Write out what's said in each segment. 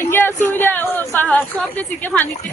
ভাঙ্গিয়া চুইরা ও পাহাড় সব গেছে পানিতে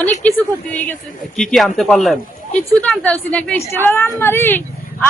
অনেক কিছু ক্ষতি হয়ে গেছে। কি কি আনতে পারলেন? কিছু তো আনতে পারছি না। একটা স্টিলের আলমারি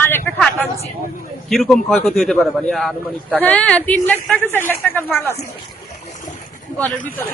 আর একটা খাট আনছি কীরকম ক্ষয়ক্ষতি হতে পারে? মানে আনুমানিক টাকা? হ্যাঁ তিন লাখ টাকা চার লাখ টাকার মাল আছে। ঘরের ভিতরে।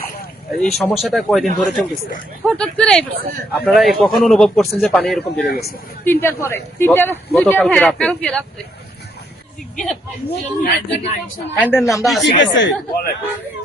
এই সমস্যাটা কয়দিন ধরে চলতেছে? হঠাৎ করে আপনারা কখন অনুভব করছেন যে পানি এরকম বেড়ে গেছে? তিনটার পরে। তিনটার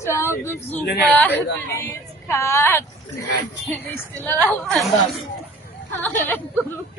সব সুপা খাট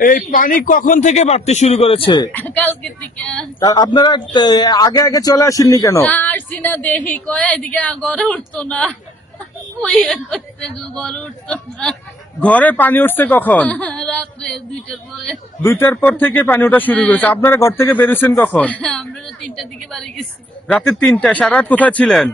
এই পানি কখন থেকে বাড়তে শুরু করেছে? কালকে থেকে তা আপনারা আগে আগে চলে আসেননি কেন? আসছি না দেখি কয় এদিকে গড়ে উঠতো না গড়ে উঠতো না ঘরে পানি উঠছে কখন? দুইটার পর। থেকে পানি ওঠা শুরু করেছে। আপনারা ঘর থেকে বেরোছেন কখন? আমরা তো তিনটার দিকে বাড়ি গেছি। রাতে তিনটা সারা রাত কোথায় ছিলেন।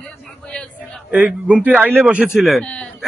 এই গুমটির আইলে বসেছিলেন।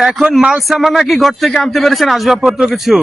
এখন মাল সামানা কি ঘর থেকে আনতে পেরেছেন আসবাবপত্র কিছু?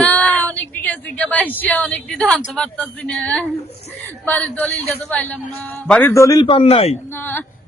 বাড়ির দলিলটা তো পাইলাম না। বাড়ির দলিল পান নাই?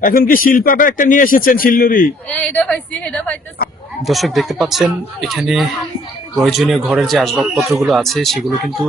এখন কি শিল্পাটা একটা নিয়ে এসেছেন শিলনুরি? এইটা পাইছি এটা পাইতেছি। দর্শক দেখতে পাচ্ছেন এখানে প্রয়োজনীয় ঘরের যে আসবাবপত্রগুলো আছে, সেগুলো কিন্তু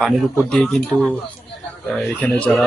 পানির উপর দিয়ে কিন্তু এখানে যারা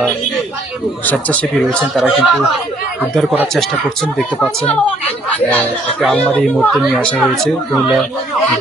স্বেচ্ছাসেবী রয়েছেন, তারা কিন্তু উদ্ধার করার চেষ্টা করছেন, দেখতে পাচ্ছেন একটা আলমারি এই মুহূর্তে নিয়ে আসা হয়েছে, কুমিল্লা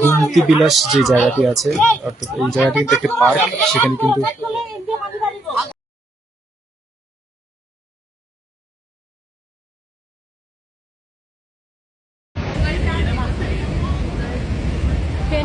গুমতি বিলাস যে জায়গাটি আছে, অর্থাৎ এই জায়গাটি কিন্তু একটি পার্ক, সেখানে কিন্তু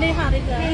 ফেনে হারে যায়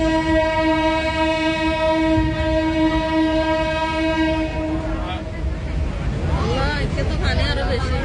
আল্লাহ, একে তো পানি আরও বেশি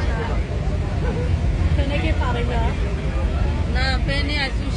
ফেনে কে পারে না না ফেনে আসিস